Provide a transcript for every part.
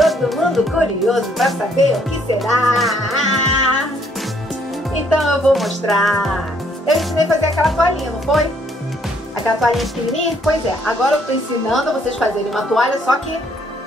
todo mundo curioso para saber o que será. Então eu vou mostrar. Eu ensinei a fazer aquela toalhinha, não foi? Aquela toalhinha pequenininha? Pois é, agora eu estou ensinando a vocês fazerem uma toalha, só que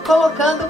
colocando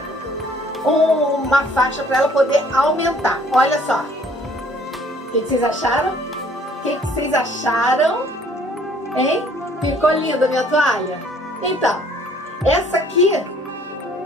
uma faixa para ela poder aumentar. Olha só. O que, vocês acharam? O que, que vocês acharam? Hein? Ficou linda a minha toalha? Então, essa aqui,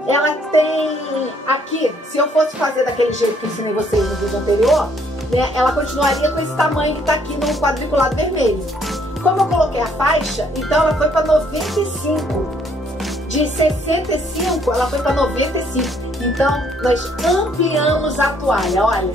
ela tem aqui, se eu fosse fazer daquele jeito que ensinei vocês no vídeo anterior, né, ela continuaria com esse tamanho que está aqui no quadriculado vermelho. Como eu coloquei a faixa, então ela foi para 95. De 65, ela foi para 95. Então, nós ampliamos a toalha, olha.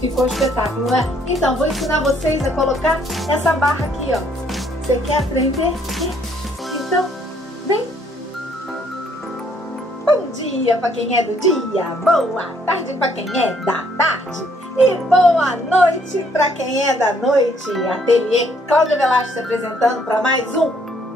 Ficou um espetáculo, não é? Então, vou ensinar vocês a colocar essa barra aqui, ó. Você quer aprender? Então, vem. Dia para quem é do dia, boa tarde para quem é da tarde e boa noite para quem é da noite. Ateliê Cláudia Velasco se apresentando para mais um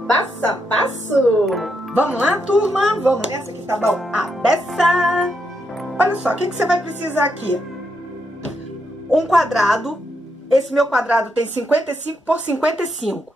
Passo a Passo. Vamos lá, turma? Vamos nessa que tá bom? A beça! Olha só, o que, que você vai precisar aqui? Um quadrado. Esse meu quadrado tem 55 por 55.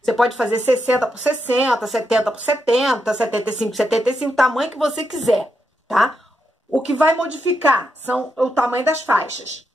Você pode fazer 60 por 60, 70 por 70, 75 por 75, o tamanho que você quiser, tá? O que vai modificar são o tamanho das faixas.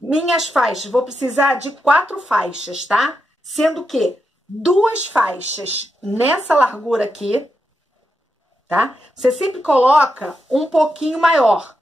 Minhas faixas, vou precisar de quatro faixas, tá? Sendo que duas faixas nessa largura aqui, tá? Você sempre coloca um pouquinho maior,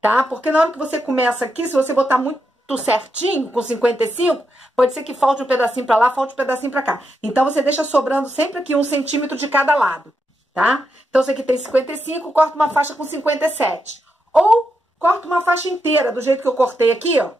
tá? Porque na hora que você começa aqui, se você botar muito certinho, com 55, pode ser que falte um pedacinho para lá, falte um pedacinho para cá. Então, você deixa sobrando sempre aqui um centímetro de cada lado, tá? Então, você aqui tem 55, corta uma faixa com 57. Ou corta uma faixa inteira, do jeito que eu cortei aqui, ó,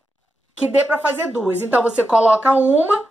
que dê para fazer duas. Então, você coloca uma,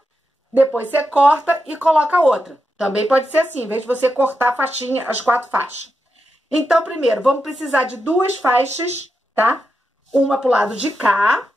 depois você corta e coloca outra. Também pode ser assim, em vez de você cortar a faixinha, as quatro faixas. Então, primeiro, vamos precisar de duas faixas, tá? Uma pro lado de cá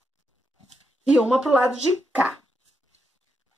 e uma pro lado de cá.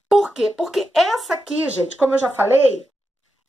Por quê? Porque essa aqui, gente, como eu já falei,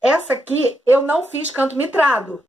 essa aqui eu não fiz canto mitrado,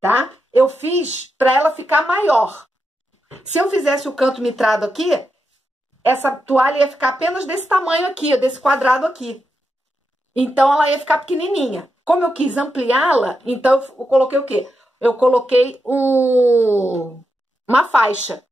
tá? Eu fiz para ela ficar maior. Se eu fizesse o canto mitrado aqui, essa toalha ia ficar apenas desse tamanho aqui, desse quadrado aqui. Então, ela ia ficar pequenininha. Como eu quis ampliá-la, então eu coloquei o quê? Eu coloquei um, uma faixa.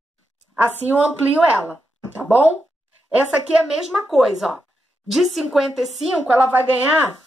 Assim eu amplio ela, tá bom? Essa aqui é a mesma coisa, ó. De 55, ela vai ganhar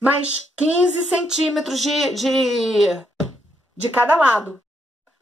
mais 15 centímetros de, de, de cada lado.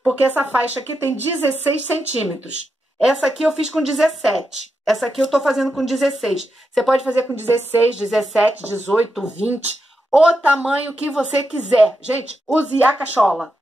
Porque essa faixa aqui tem 16 centímetros. Essa aqui eu fiz com 17. Essa aqui eu tô fazendo com 16. Você pode fazer com 16, 17, 18, 20. O tamanho que você quiser. Gente, use a cachola.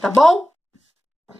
Tá bom?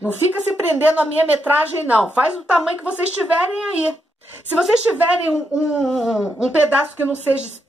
Não fica se prendendo a minha metragem, não. Faz o tamanho que vocês tiverem aí. Se vocês tiverem um, um, um pedaço que não seja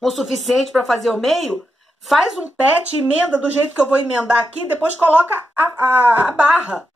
o suficiente para fazer o meio, faz um pet, emenda do jeito que eu vou emendar aqui, depois coloca a, a, a barra.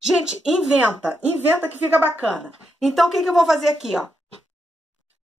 Gente, inventa, inventa que fica bacana. Então, o que, que eu vou fazer aqui, ó?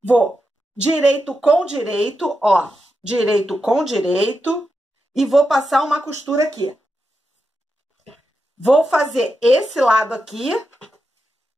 Vou direito com direito, ó, direito com direito, e vou passar uma costura aqui. Vou fazer esse lado aqui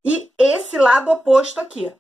e esse lado oposto aqui.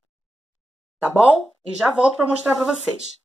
Tá bom? E já volto para mostrar para vocês.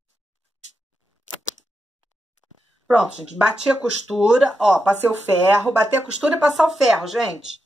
Pronto, gente. Bati a costura, ó, passei o ferro. Bater a costura e passar o ferro, gente.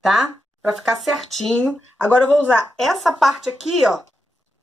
Tá? Pra ficar certinho. Agora eu vou usar essa parte aqui, ó,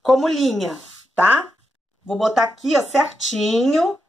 como linha, tá? Vou botar aqui, ó, certinho.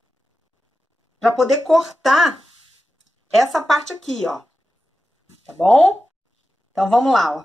Pra poder cortar essa parte aqui, ó. Tá bom? Então, vamos lá, ó.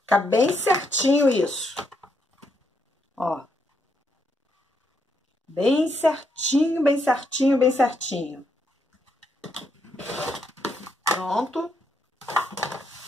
Fica bem certinho isso. Ó. Bem certinho, bem certinho, bem certinho. Pronto.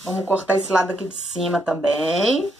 Vamos cortar esse lado aqui de cima também.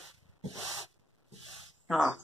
Ó.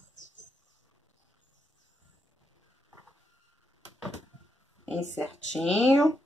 Bem certinho.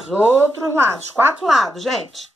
Os outros lados, quatro lados, gente.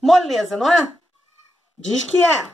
Moleza, não é? Diz que é.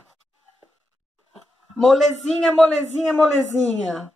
Molezinha, molezinha, molezinha.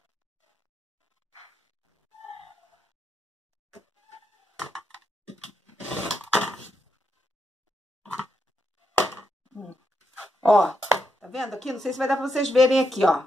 Ó, tá vendo aqui? Não sei se vai dar pra vocês verem aqui, ó.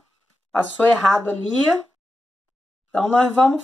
Passou errado ali. Então, nós vamos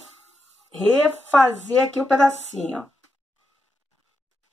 refazer aqui o pedacinho, ó.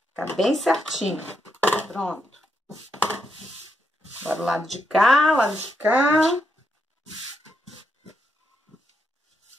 Fica bem certinho. Pronto. Agora o lado de cá, lado de cá.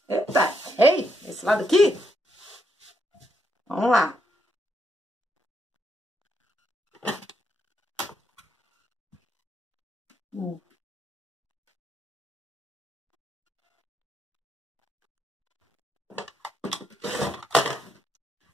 Eita, ei, esse lado aqui. Vamos lá. Hum.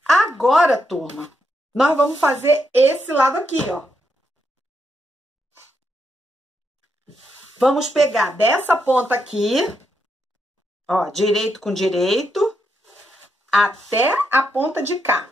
Agora, turma, nós vamos fazer esse lado aqui, ó. Vamos pegar dessa ponta aqui, ó, direito com direito, até a ponta de cá.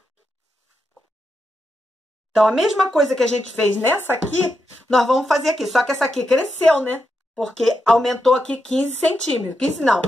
Então, a mesma coisa que a gente fez nessa aqui, nós vamos fazer aqui. Só que essa aqui cresceu, né? Porque aumentou aqui 15 centímetros. 15 não,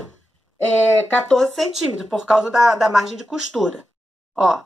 é 14 centímetros, por causa da, da margem de costura. Ó,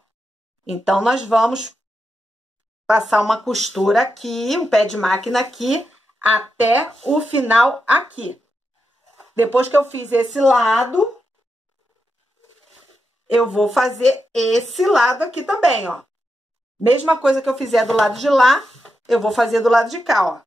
então, nós vamos passar uma costura aqui, um pé de máquina aqui, até o final aqui. Depois que eu fiz esse lado, eu vou fazer esse lado aqui também, ó. Mesma coisa que eu fizer do lado de lá, eu vou fazer do lado de cá, ó.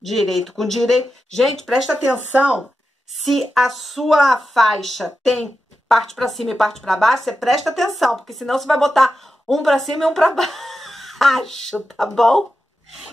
Direito com direito. Gente, presta atenção se a sua faixa tem parte para cima e parte para baixo, você presta atenção, porque senão você vai botar um para cima e um para baixo, tá bom?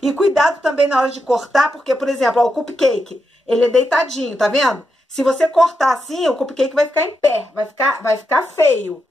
E cuidado também na hora de cortar, porque, por exemplo, ó, o cupcake, ele é deitadinho, tá vendo? Se você cortar assim, o cupcake vai ficar em pé, vai ficar, vai ficar feio,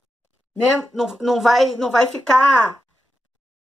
né? Não, não, vai, não vai ficar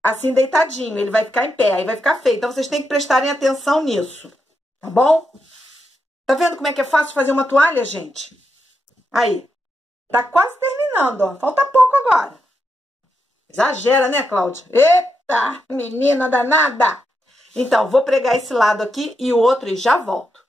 assim deitadinho, ele vai ficar em pé, aí vai ficar feio. Então, vocês têm que prestarem atenção nisso, tá bom? Tá vendo como é que é fácil fazer uma toalha, gente? Aí, tá quase terminando, ó. Falta pouco agora. Exagera, né, Cláudia? Eita, menina danada! Então, vou pregar esse lado aqui e o outro e já volto.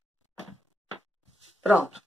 Pronto.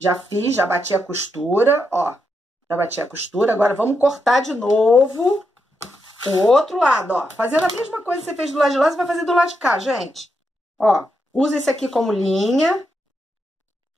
Já fiz, já bati a costura, ó. Já bati a costura. Agora, vamos cortar de novo o outro lado, ó. Fazendo a mesma coisa que você fez do lado de lá, você vai fazer do lado de cá, gente. Ó, usa esse aqui como linha.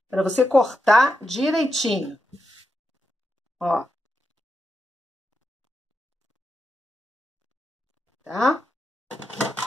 Pra você cortar direitinho. Ó. tá?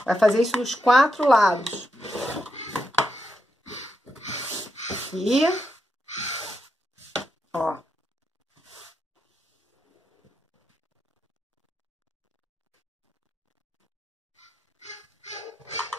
Vai fazer isso nos quatro lados. Aqui. Ó.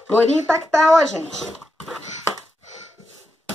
Florinha impactar, ó, gente.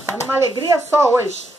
Tá numa alegria só hoje.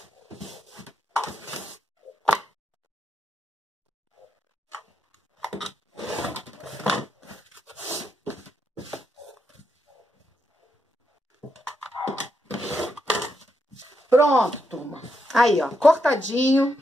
Pronto, turma. Aí, ó, cortadinho.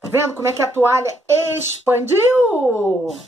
Tá vendo como é que a toalha expandiu?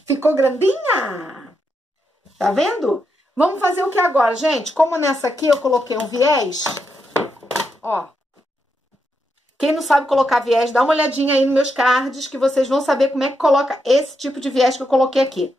Ficou grandinha? Tá vendo? Vamos fazer o que agora, gente? Como nessa aqui eu coloquei um viés, ó. Quem não sabe colocar viés, dá uma olhadinha aí nos meus cards que vocês vão saber como é que coloca esse tipo de viés que eu coloquei aqui.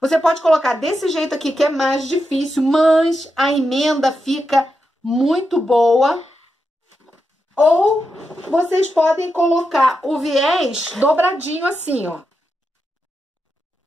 Você pode colocar desse jeito aqui, que é mais difícil, mas a emenda fica muito boa. Ou vocês podem colocar o viés dobradinho assim, ó.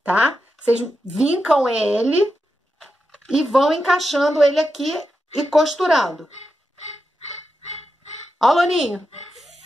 Tá? Vocês vincam ele e vão encaixando ele aqui e costurando. Ó, Lourinho.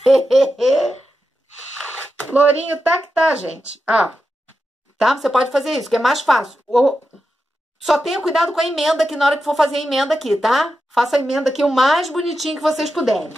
Lourinho tá que tá, gente. Ó. Tá? Você pode fazer isso, que é mais fácil. Só tenha cuidado com a emenda aqui na hora que for fazer a emenda aqui, tá? Faça a emenda aqui o mais bonitinho que vocês puderem.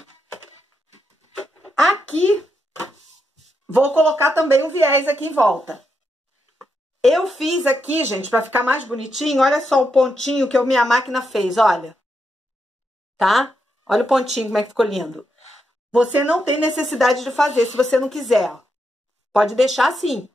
Aqui, vou colocar também um viés aqui em volta. Eu fiz aqui, gente, para ficar mais bonitinho, olha só o pontinho que a minha máquina fez, olha. Tá? Olha o pontinho, como é que ficou lindo. Você não tem necessidade de fazer, se você não quiser. Pode deixar assim,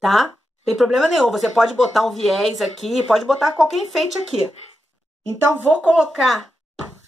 tá? Tem problema nenhum. Você pode botar um viés aqui, pode botar qualquer enfeite aqui. Então, vou colocar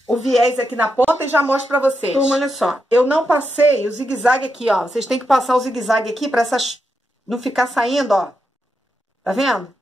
o viés aqui na ponta e já mostro pra vocês. Turma, olha só. Eu não passei o zigue-zague aqui, ó. Vocês têm que passar o zigue-zague aqui pra essas... Não ficar saindo, ó. Tá vendo?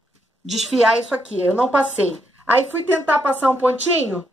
Desfiar isso aqui. Eu não passei. Aí, fui tentar passar um pontinho.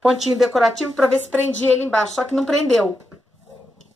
Pontinho decorativo pra ver se prendia ele embaixo. Só que não prendeu.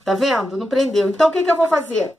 Tá vendo? Não prendeu. Então, o que que eu vou fazer?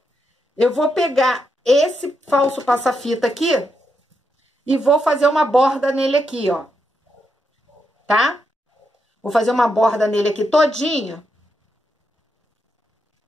Eu vou pegar esse falso passa-fita aqui e vou fazer uma borda nele aqui, ó. Tá? Vou fazer uma borda nele aqui todinha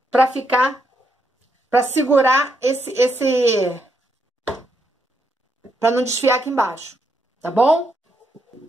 pra ficar, pra segurar esse, esse, pra não desfiar aqui embaixo, tá bom?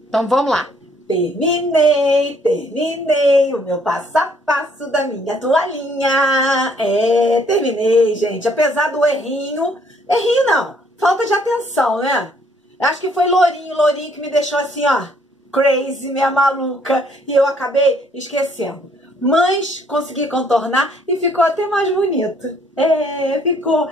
Então, vamos lá. Terminei, terminei o meu passo a passo da minha toalhinha. É, terminei, gente. Apesar do errinho, errinho não, falta de atenção, né? Acho que foi Lourinho, Lourinho que me deixou assim, ó, crazy, minha maluca. E eu acabei esquecendo. Mas consegui contornar e ficou até mais bonito. É, ficou.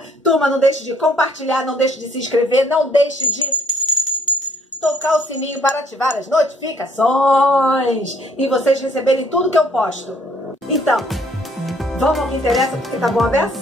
Turma, não deixe de compartilhar, não deixe de se inscrever, não deixe de tocar o sininho para ativar as notificações e vocês receberem tudo que eu posto. Então, vamos ao que interessa, porque tá bom a beça?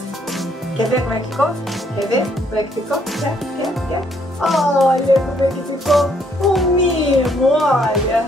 Quer ver como é que ficou? Quer ver como é que ficou? Quer? Quer? Quer? Olha como é que ficou um mimo, olha.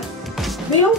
Viu?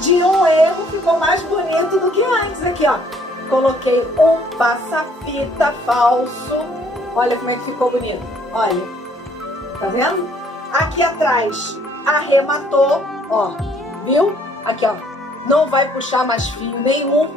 De um erro ficou mais bonito do que antes. Aqui, ó. Coloquei um passa-fita falso. Olha como é que ficou bonito. Olha. Tá vendo? Aqui atrás arrematou, ó, viu? Aqui, ó, não vai puxar mais fio nenhum.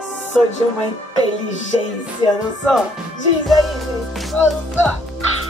Sou de uma inteligência, não sou? Diz aí, gente? Ah,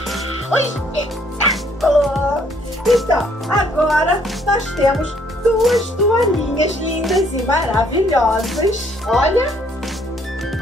espetáculo! Então, agora nós temos duas toalhinhas lindas e maravilhosas. Olha,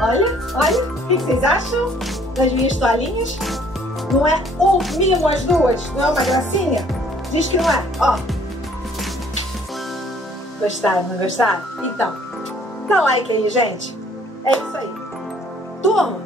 olha, olha, o que vocês acham das minhas toalhinhas? Não é um mimo as duas? Não é uma gracinha? Diz que não é. Ó. Gostaram, não gostaram? Então, dá like aí, gente. É isso aí. Turma,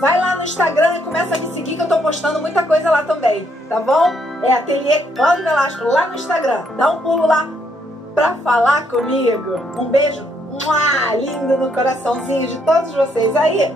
vai lá no Instagram e começa a me seguir que eu tô postando muita coisa lá também, tá bom? É Ateliê Cláudio Velasco lá no Instagram. Dá um pulo lá pra falar comigo. Um beijo lindo no coraçãozinho de todos vocês aí.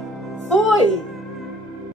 Fui!